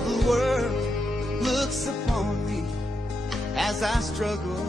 the world looks upon me as I struggle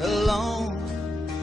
alone.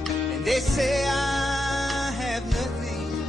And they say I have nothing,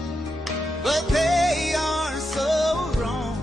but they are so wrong.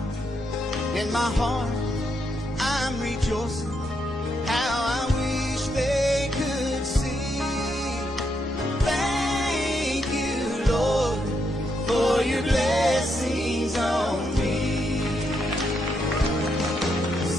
In my heart, I'm rejoicing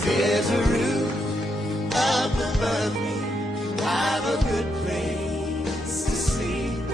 There's a roof up above me, I've a good place to sleep.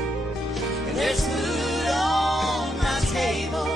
And there's food on my table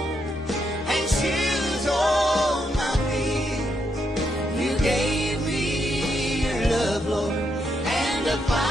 and shoes on my feet. You gave me your love, Lord, and a fine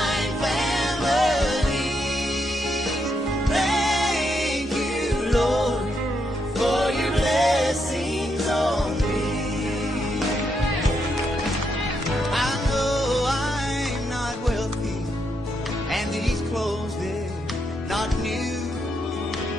not new,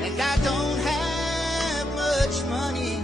and I don't have much money,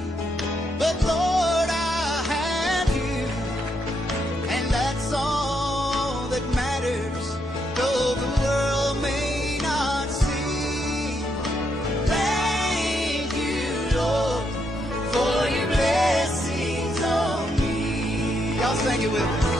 but Lord, I have you, and that's all that matters. Though the world may not see. Thank you, Lord, for your blessings on me. Y'all sing it with me.